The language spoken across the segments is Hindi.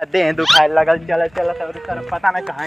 देह दुखाए लगल चल चल सर सर पता नहीं कहाँ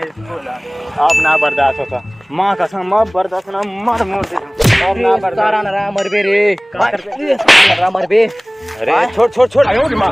अब ना बर्दाश्त होता। माँ कसम अब बर्दाश्त ना मर मोर अब ना सारा बर्दाश्त नरा मरबे रे। सारा मरबे अरे छोड़ छोड़ छोड़। आयो रे माँ।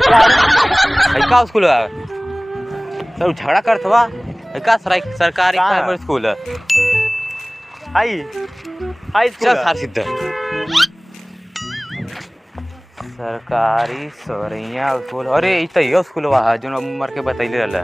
का स्कूल है? सब झगड़ा करत बा। का सरकारी प्राइमरी स्कूल है? हाई। हाई स्कूल चल सार सिद्ध। सरकारी सोरैया स्कूल। अरे ई त यो स्कूल है जो उम्र के बतैले रहला।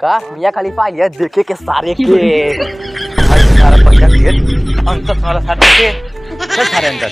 का? मियाँ खलीफा लिया देखे के सारे के आज सारा पैसा दिए अंतर सारा साथ के चल सारे अंदर।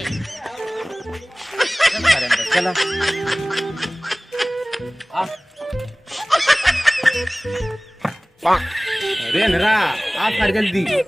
चल सारे अंदर चला आ। अरे नरा आ सारे जल्दी है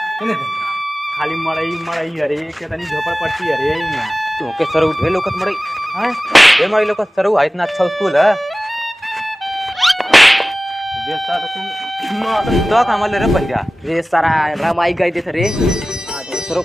खाली मड़ई मड़ई अरे कितनी झोपड़पट्टी अरे तू के सर उठे लोकत मरे हैं? ये मरे लोकत सर इतना अच्छा स्कूल है? तो काम ले रे पहिरा रे सारा रामाई गए थे रे सरो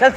चल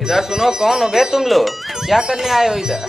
इधर सुनो कौन हो बे तुम लोग? क्या करने आए हो इधर?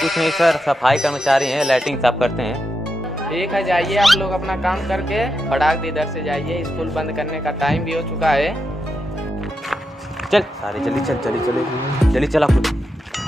कुछ नहीं सर सफ़ाई कर्मचारी हैं लाइटिंग साफ़ करते हैं। ठीक है जाइए आप लोग अपना काम करके फटाक से इधर से जाइए स्कूल बंद करने का टाइम भी हो चुका है। चल सारे जल्दी चल जल्दी चले जल्दी चला खुद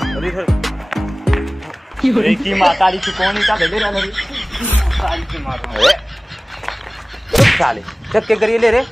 अरे इधर अरे की मातारी की कौन इता भेले रहल रे मातारी की मार अरे चुप साले चल के करिए ले रे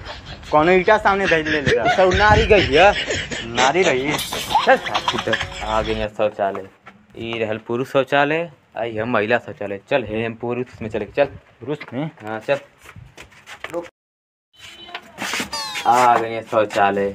कोनो ईटा सामने धैल ले ले रहा सब नारी गई है नारी रही चल साथ आ गए हैं शौचालय। ये रहल पुरुष शौचालय आई हम महिला शौचालय। चल हे हम पुरुष में चले चल। पुरुष में? हाँ चल। आ गए हैं शौचालय।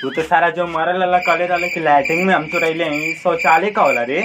तू तो सारा जो मरल लला कले रहले कि लाइटिंग में हम तो रहले हैं शौचालय का होला रे।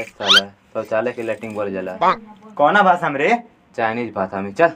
शौचालय की लेटिंग बोल जाला कौना भाषा में रे? चाइनीज़ भाषा में चल।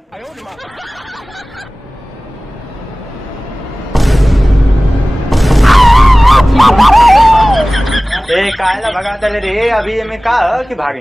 ए कायला भगा दले रे अभी में का कि भागे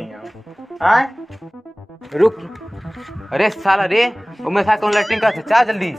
हाँ? रुक। अरे साला रे उमे था कौन लेटिंग का चा जल्दी।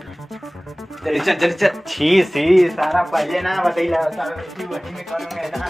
जल्दी चल चल। छी सी सारा पहले ना बतैला सारा वही में करूँगा ऐसा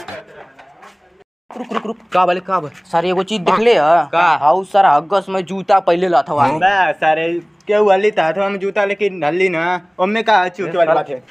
रुक रुक रुक का बोले का बोले? सारे एगो चीज़ देख ले का? हाउ सारा अगस्त में जूता पहले ला था बा सारे केहू वाली था तो हम जूता लेके ढल्ली ना। ओमे का चूके वाली बात है?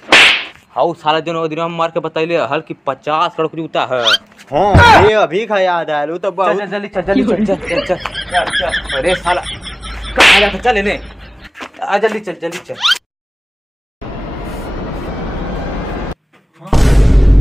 हाउ साला दिन वो दिन हम मार के बतैले हल की पचास करोड़ जूता है। हाँ ये अभी का याद आया वो तो चल बहुत चल जल्दी चल जल्दी चल चल चल अरे साला कहाँ जाता चल इन्हें? आ जल्दी चल जल्दी चल।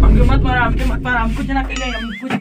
हमके मत मारा हमके मत मारा हमको जना के हम कुछ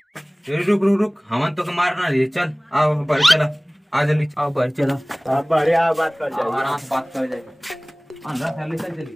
अरे रुक रुक रुक। हमन तो मारना रे चल आओ पर चला। आ जल्दी आओ पर चला। अब बढ़िया बात कर जाए आराम से बात कर जाएगा। अंदर फैमिली चल। जल्दी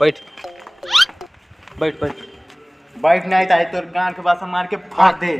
बैठ। बैठ बैठ। बैठ नहीं तो गांड के पास मार के फाड़ दे।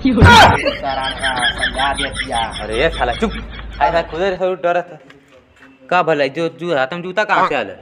सारा का समझा दिया किया अरे ये साला चुप। ऐसा खुद से डरा था का भला जो जो हाथ में जूता कहाँ से आला?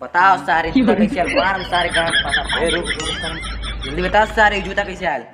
बताओ सारे जूता कैसे मार सारे गांड पासा रुक रुक रुक। जल्दी बता सारे जूता कैसे आयल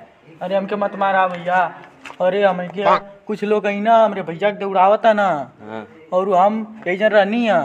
अरे हमके मत मारा भैया। अरे हमें के कुछ लोग आई ना हमरे भैया के दौड़ावता ना। हाँ। और हम कई जन रहनी है।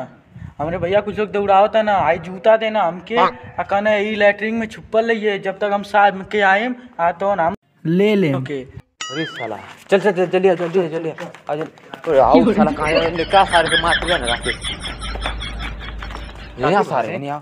हमरे भैया कुछ लोग दौड़ावता ना आई जूता देना हमके। आ कहना ई लैटरिन में छुपल रहिए जब तक हम साथ के आए आ तो हम ले ले ओके। अरे साला चल चल चल जल्दी आ जल्दी आ, जल्दी आ, आ जल्दी। अरे आओ साला कहाँ है? ले का सारे के मार के ना राके यहाँ सारे नहीं आओ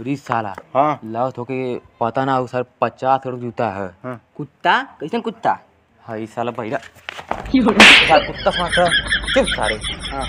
अरे साला। हाँ। लाओ तो के पता ना हो सर पचास करोड़ जूता है। कुत्ता? कैसे कुत्ता? हाँ ये साला भैया। कुत्ता समाता चुप सारे। हाँ।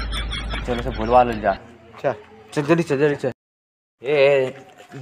चलो से बुलवा ले जा। चल चल जल्दी चल जल्दी चल। ए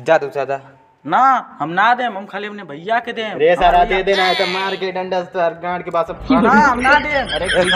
जा तू ज़्यादा। ना हम ना दे हम खाली अपने भैया के दे रे सारा दे देना है तो मार के डंडा से गांड के पास ना हम ना दे अरे कैसे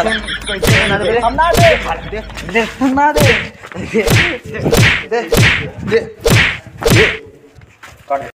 कैसे ना दे। हम ना दे हम चल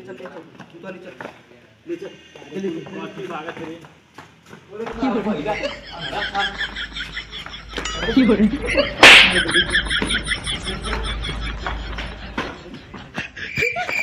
चल चल चल जल्दी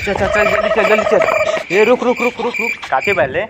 चल चल चल जल्दी चल। जल्दी चल ये रुक रुक रुक रुक रुक। काते पहले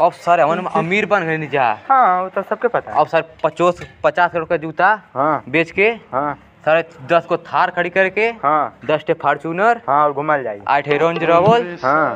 अब सर हमन अमीर बन गए जा। हाँ वो तो सबके पता है। अब सर पचास पचास करोड़ का जूता हाँ। बेच के हाँ। सर दस को थार खड़ी करके हाँ। दस टे फार्चूनर हाँ और घुमल जाई। आठ रेंज रोवर हाँ।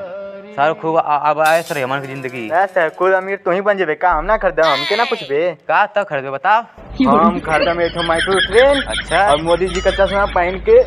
सर खूब अब आए सर हमन की ज़िंदगी। ऐसा कुल अमीर तू ही बन जेबे का हम ना खरीदा हमके ना पूछबे? का तक खरीदे बताओ। हम खरीदा में एक माइक्रो ट्रेन अच्छा। और मोदी जी का चश्मा पहन के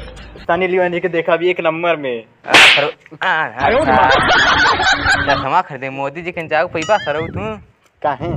सनी लियोनी के देखा भी एक नंबर में। सर। चश्मा खरीदे मोदी जी के जाओ पैसा सर तू काहे?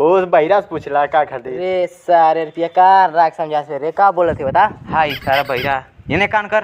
ओ बहिरा से पूछला का खरीदे रे सारे रुपया का राख समझा से रे का बोलत है बता? हाय सारा बहिरा ये कान कर।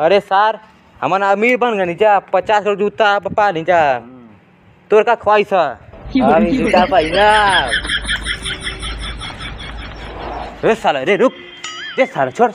अरे सर हमन अमीर बन गए नीचा पचास करोड़ जूता पप्पा नीचा। तोर का ख्वाहिश है। अभी जूता पहिना। रे साला रे रुक। रे साला छोड़।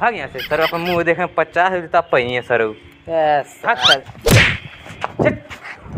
भाग यहाँ से सर अपन मुँह देखे पचास जूता पहिए सर। साल। चल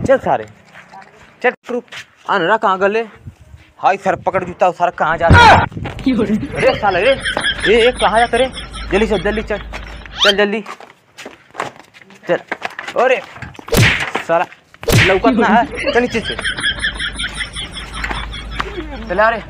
चल सारे। चल रुक अनरा कहाँ गले? हाय सर, पकड़ जूता सर कहाँ जा अरे साला रे ए ए, कहाँ जाता रे? जल्दी चल जल्दी चल। चल जल्दी। चल। अरे, साला लौकत ना है। चल नीचे से। चल अरे